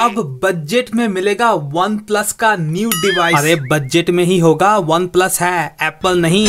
अब बजट में मिलेगा वन प्लस का न्यू डिवाइस अरे बजट में ही होगा वन प्लस है एप्पल नहीं।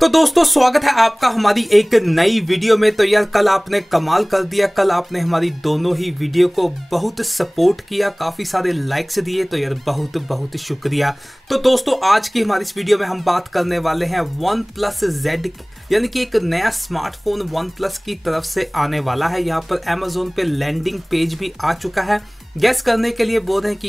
तो दोस्तों, स्वागत है आपका हमारी एक नई वीडियो में। तो यार, कल आपने कमाल कर दिया। कल आपने हमारी दोनों ही वीडियो को बहुत सपोर्ट किया, काफ़ी सारे लाइक्स दिए। तो यार, बहुत बहुत शुक्रिया। तो दोस्तों, आज की हमारी इस वीडियो में हम बात करने वाले हैं वन प्लस जेड यानी कि एक नया स्मार्टफ़ोन वन प्लस की तरफ़ से आने वाला है। यहाँ पर अमेजोन पे लैंडिंग पेज भी आ चुका है। गैस करने के लिए बोल रहे हैं कि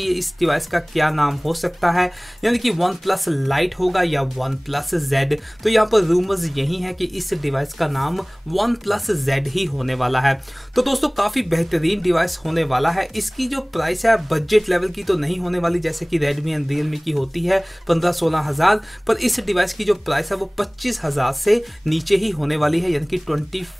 इस डिवाइस का क्या नाम हो सकता है? यानी कि वन प्लस लाइट होगा या वन प्लस जेड तो यहाँ पर रूमर्स यही है कि इस डिवाइस का नाम वन प्लस जेड ही होने वाला है। तो दोस्तों, काफ़ी बेहतरीन डिवाइस होने वाला है। इसकी जो प्राइस है बजट लेवल की तो नहीं होने वाली, जैसे कि रेडमी एंड रियलमी की होती है, पंद्रह सोलह हज़ार। पर इस डिवाइस की जो प्राइस है, वो पच्चीस हज़ार से नीचे ही होने वाली है, यानी कि ट्वेंटी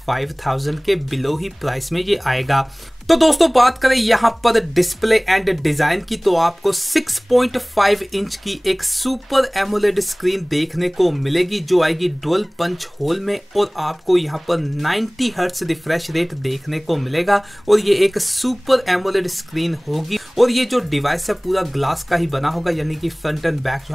फाइव थाउज़ेंड के बिलो ही प्राइस में ये आएगा। तो दोस्तों, बात करें यहाँ पर डिस्प्ले एंड डिज़ाइन की तो आपको 6.5 इंच की एक सुपर एमोलेड स्क्रीन देखने को मिलेगी, जो आएगी डुअल पंच होल में, और आपको यहाँ पर 90 हर्ट्ज रिफ्रेश रेट देखने को मिलेगा, और ये एक सुपर एमोलेड स्क्रीन होगी। और ये जो डिवाइस है, पूरा ग्लास का ही बना होगा, यानी कि फ्रंट एंड बैक जो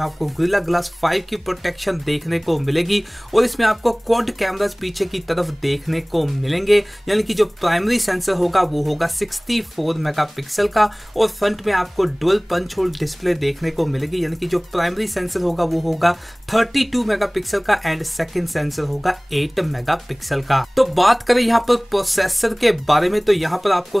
आपको ग्रिला ग्लास 5 की प्रोटेक्शन देखने को मिलेगी, और इसमें आपको क्वाड कैमराज पीछे की तरफ़ देखने को मिलेंगे, यानी कि जो प्राइमरी सेंसर होगा, वो होगा होगा 64 मेगापिक्सल का और फ्रंट में आपको डुअल पंच होल डिस्प्ले देखने को मिलेगी, यानी कि जो प्राइमरी सेंसर होगा वो होगा 32 मेगापिक्सल का एंड सेकंड सेंसर होगा 8 मेगापिक्सल का। तो बात करें यहाँ पर प्रोसेसर के बारे में तो यहाँ पर आपको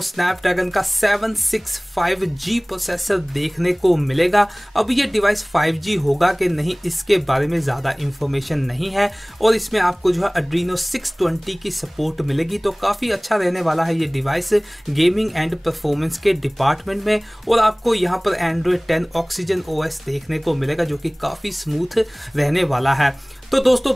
स्नैपड्रैगन का 765G प्रोसेसर देखने को मिलेगा। अब ये डिवाइस 5G होगा कि नहीं, इसके बारे में ज़्यादा इंफॉर्मेशन नहीं है और इसमें आपको जो है अड्रीनो 620 की सपोर्ट मिलेगी। तो काफ़ी अच्छा रहने वाला है ये डिवाइस। गेमिंग एंड परफॉर्मेंस के डिपार्टमेंट में और आपको यहाँ पर एंड्रॉयड टेन ऑक्सीजन ओएस देखने को मिलेगा, जो कि काफ़ी स्मूथ रहने वाला है। तो दोस्तों,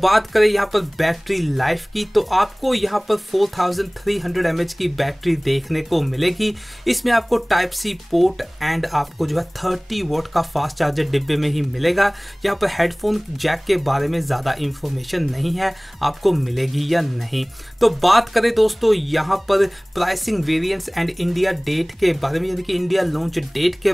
बात करें यहाँ पर बैटरी लाइफ की तो आपको यहाँ पर 4300 mAh की बैटरी देखने को मिलेगी। इसमें आपको टाइप सी पोर्ट एंड आपको जो है 30 वोट का फास्ट चार्जर डिब्बे में ही मिलेगा। यहाँ पर हेडफोन जैक के बारे में ज़्यादा इंफॉर्मेशन नहीं है, आपको मिलेगी या नहीं। तो बात करें दोस्तों, यहाँ पर pricing variants and India date के बारे में, यानी कि इंडिया लॉन्च डेट के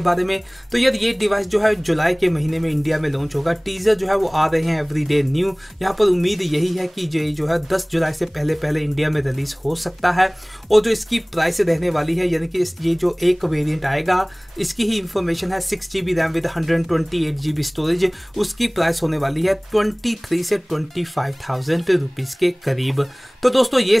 बारे में। तो यार, ये डिवाइस जो है जुलाई के महीने में इंडिया में लॉन्च होगा। टीजर जो है वो आ रहे हैं एवरी डे न्यू न्यू यहाँ पर उम्मीद यही है कि ये जो है 10 जुलाई से पहले पहले इंडिया में रिलीज़ हो सकता है। और जो इसकी प्राइस रहने वाली है, यानी कि ये जो एक वेरिएंट आएगा, इसकी ही इंफॉर्मेशन है six G B RAM with hundred twenty eight G B storage उसकी प्राइस होने वाली है ट्वेंटी थ्री से ट्वेंटी फाइव थाउज़ेंड रुपीज़ के करीब। तो दोस्तों, ये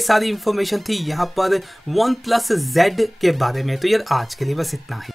सारी इंफॉर्मेशन थी यहाँ पर वन प्लस जेड के बारे में। तो यार, आज के लिए बस इतना ही।